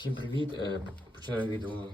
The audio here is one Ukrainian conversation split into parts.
Всім привіт! Е, Починаю відео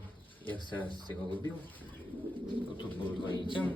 я все з цих голубів. Тут було два яйця.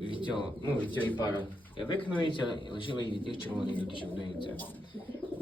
Від цього, ну, від цієї пари я викинув яйця і лишила їх від тих червоних тут ще одне яйце.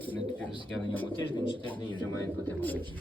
Вони тепер сидять на ньому тиждень чи тиждень і вже мають бути молодші.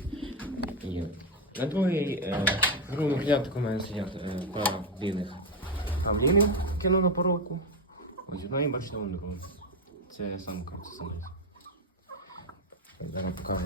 На другий е, грубо клятку мене сидять е, пара білих павлінів, кинув на поровку. Ось одної бачите вон другу. Це самка, це самець. Зараз покажу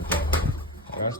так. Раз.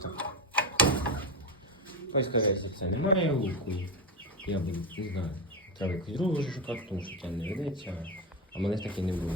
Ось каже, що це немає луку. Я б не знаю. Треба якусь другу шукати, тому що це не ведеться, а мене таки не буде.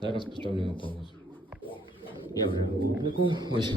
Зараз поставлю на паузу. Я вже в луку. Ось.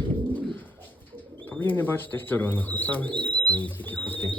Павліни, бачите, чорними хустами. Вони такі хусти.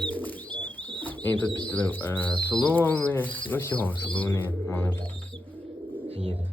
Я їм тут підставив е, соломи, ну всього, щоб вони мали тут їти.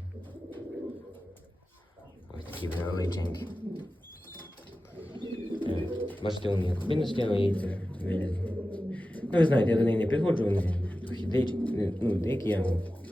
Ось такі величенькі. Бачите, як один стояли і це вилізли. Ну, ви знаєте, я до неї не підходжу, вони трохи ну, дикі, я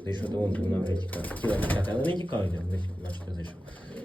зайшов до вон, то вона вже тікає. Хотіла тікати, але не тікає, я десь, бачите, зайшов.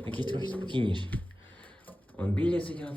Якісь трохи спокійніші. Вон білі сидять.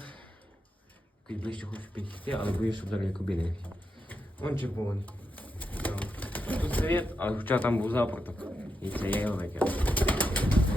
Якось ближче хочу підійти, але боюсь, щоб якоби не Вон червоний. Тут світ, а хоча там був запорток. І це я його викинув.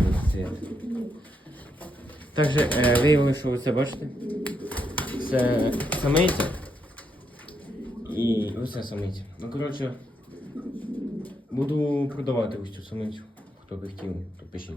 Ось. Також е, виявили, що це бачите? Це самиця. І ось це самиця. Ну, коротше, буду продавати ось цю самицю. Хто би хотів, то пишіть.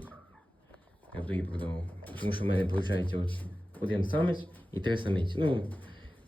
Я буду її продавав. Тому що в мене виходить ось один самець і три самиці. Ну,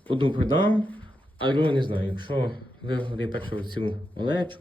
одну продам, а другу не знаю. Якщо вигодить першу цю малечу,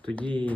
тоді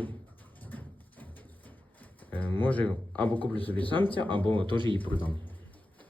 е, може або куплю собі самця, або теж її продам.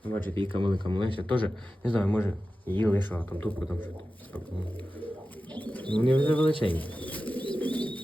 Бачите, яка велика малеча. Теж, не знаю, може її лишу, а там ту продам що спокійно. Ну, Вони вже величенькі.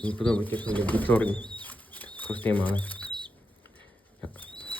Мені подобається, що вони чорні. Хвости мали. Так.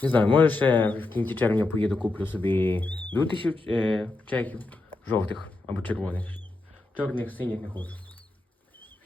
Не знаю, може ще в кінці червня поїду куплю собі дутисів е, чехів, жовтих або червоних. Чорних, синіх не хочу.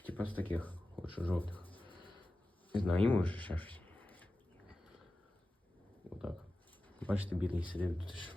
Типа з таких хочу жовтих. Не знаю, і може ще щось. Отак. Бачите, білий сидить тут. ж.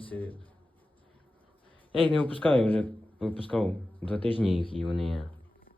Сидять. Я їх не випускаю, вже випускав два тижні їх і вони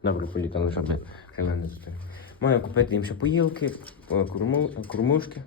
добре політали, щоб хрена не зати. Маю купити їм ще поїлки, е, корму, кормушки.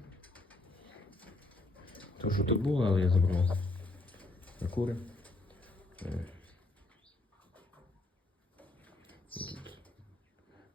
То, що тут було, але я забрав. На кури. Е.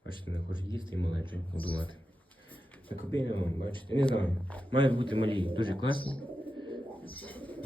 Бачите, не хочуть їсти і малечі годувати. На кобілі, бачите, не знаю. Мають бути малі, дуже класні.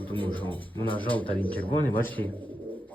Тому що вона жовта, він червоний, бачите,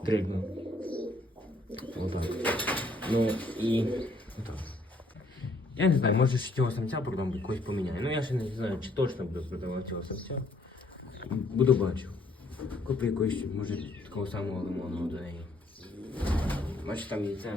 дрібно. Отак. Ну і отак. Я не знаю, може цього самця продам, якось поміняю. Ну я ще не знаю, чи точно буду продавати цього самця. Буду бачив. Куплю якогось, може, такого самого лимонного до неї. Бачите, там яйце.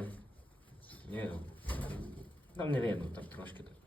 Ні, там не видно, так трошки так.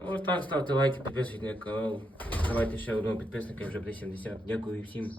Ну, так, ставте лайки, підписуйтесь на канал. Давайте ще одного підписника, вже буде 70. Дякую всім,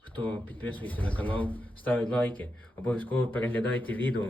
хто підписується на канал, ставить лайки, обов'язково переглядайте відео.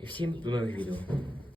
І всім до нових відео.